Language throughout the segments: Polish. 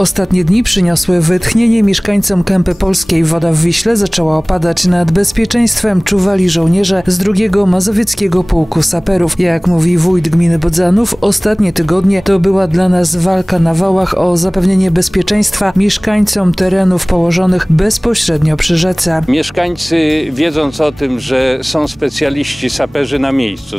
Ostatnie dni przyniosły wytchnienie mieszkańcom Kępy Polskiej. Woda w Wiśle zaczęła opadać. Nad bezpieczeństwem czuwali żołnierze z drugiego Mazowieckiego Pułku Saperów. Jak mówi wójt gminy Bodzanów, ostatnie tygodnie to była dla nas walka na wałach o zapewnienie bezpieczeństwa mieszkańcom terenów położonych bezpośrednio przy rzece. Mieszkańcy, wiedząc o tym, że są specjaliści saperzy na miejscu,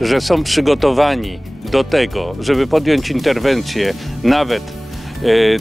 że są przygotowani do tego, żeby podjąć interwencję, nawet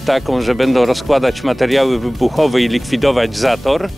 taką, że będą rozkładać materiały wybuchowe i likwidować zator,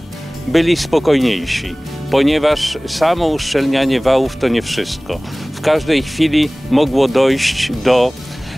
byli spokojniejsi, ponieważ samo uszczelnianie wałów to nie wszystko. W każdej chwili mogło dojść do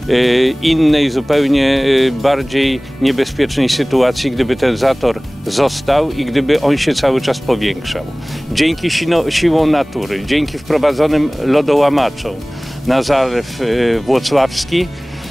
e, innej, zupełnie e, bardziej niebezpiecznej sytuacji, gdyby ten zator został i gdyby on się cały czas powiększał. Dzięki siłom natury, dzięki wprowadzonym lodołamaczom na Zalew Włocławski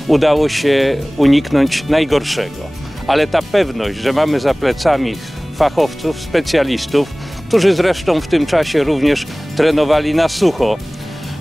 udało się uniknąć najgorszego. Ale ta pewność, że mamy za plecami fachowców, specjalistów, którzy zresztą w tym czasie również trenowali na sucho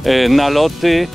e, naloty,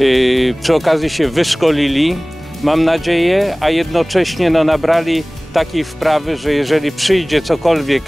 Yy, przy okazji się wyszkolili, mam nadzieję, a jednocześnie no, nabrali takiej wprawy, że jeżeli przyjdzie cokolwiek,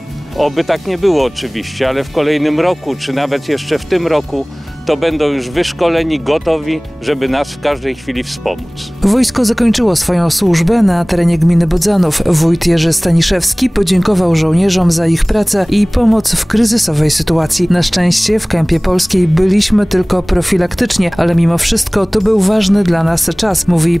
oby tak nie było oczywiście, ale w kolejnym roku, czy nawet jeszcze w tym roku, to będą już wyszkoleni, gotowi, żeby nas w każdej chwili wspomóc. Wojsko zakończyło swoją służbę na terenie gminy Bodzanów. Wójt Jerzy Staniszewski podziękował żołnierzom za ich pracę i pomoc w kryzysowej sytuacji. Na szczęście w Kępie Polskiej byliśmy tylko profilaktycznie, ale mimo wszystko to był ważny dla nas czas, mówi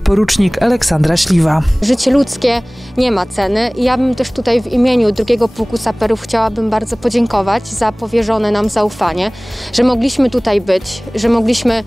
porucznik Aleksandra Śliwa. Życie ludzkie nie ma ceny i ja bym też tutaj w imieniu drugiego pułku saperów chciałabym bardzo podziękować za powierzone nam zaufanie, że mogliśmy tutaj być, że mogliśmy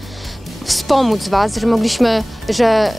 wspomóc Was, że mogliśmy, że,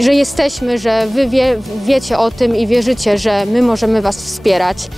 że jesteśmy, że Wy wie, wiecie o tym i wierzycie, że my możemy Was wspierać.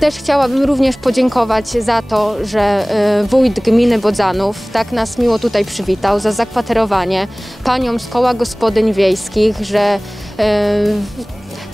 Też chciałabym również podziękować za to, że e, wójt gminy Bodzanów tak nas miło tutaj przywitał, za zakwaterowanie, paniom z koła gospodyń wiejskich, że e,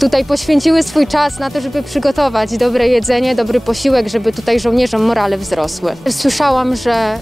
tutaj poświęciły swój czas na to, żeby przygotować dobre jedzenie, dobry posiłek, żeby tutaj żołnierzom morale wzrosły. Słyszałam, że e,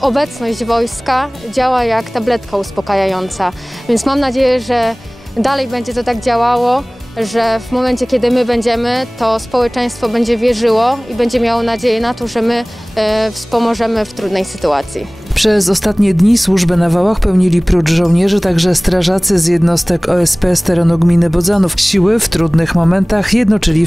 obecność wojska działa jak tabletka uspokajająca, więc mam nadzieję, że dalej będzie to tak działało, że w momencie, kiedy my będziemy, to społeczeństwo będzie wierzyło i będzie miało nadzieję na to, że my e, wspomożemy w trudnej sytuacji. Przez ostatnie dni służbę na wałach pełnili prócz żołnierzy także strażacy z jednostek OSP z terenu gminy Bodzanów. Siły w trudnych momentach jednoczyli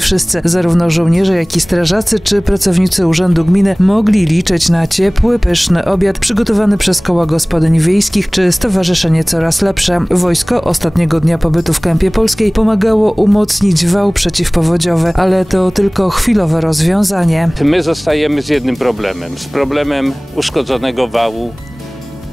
wszyscy. Zarówno żołnierze, jak i strażacy czy pracownicy Urzędu Gminy mogli liczyć na ciepły, pyszny obiad przygotowany przez koła gospodyń wiejskich czy Stowarzyszenie Coraz Lepsze. Wojsko ostatniego dnia pobytu w Kępie Polskiej pomagało umocnić wał przeciwpowodziowy, ale to tylko chwilowe rozwiązanie. My zostajemy z jednym problemem, z problemem uszkodzonego wału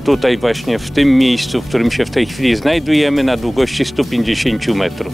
tutaj właśnie w tym miejscu, w którym się w tej chwili znajdujemy na długości 150 metrów.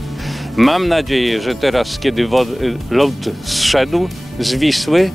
Mam nadzieję, że teraz, kiedy lód zszedł z Wisły,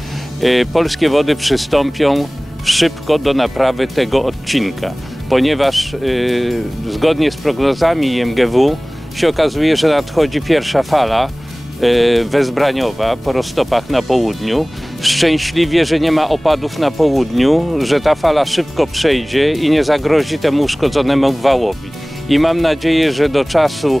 y, polskie wody przystąpią szybko do naprawy tego odcinka, ponieważ y, zgodnie z prognozami IMGW się okazuje, że nadchodzi pierwsza fala y, wezbraniowa po roztopach na południu. Szczęśliwie, że nie ma opadów na południu, że ta fala szybko przejdzie i nie zagrozi temu uszkodzonemu wałowi. I mam nadzieję, że do czasu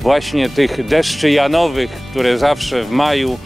właśnie tych deszczy janowych, które zawsze w maju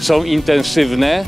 są intensywne,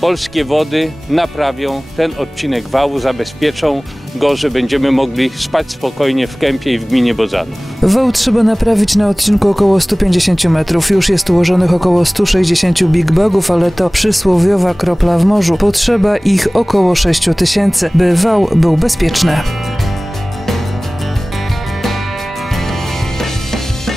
polskie wody naprawią ten odcinek wału, zabezpieczą go, że będziemy mogli spać spokojnie w Kępie i w gminie Bodzanów. Wał trzeba naprawić na odcinku około 150 metrów. Już jest ułożonych około 160 big bugów, ale to przysłowiowa kropla w morzu. Potrzeba ich około 6 tysięcy, by wał był bezpieczny.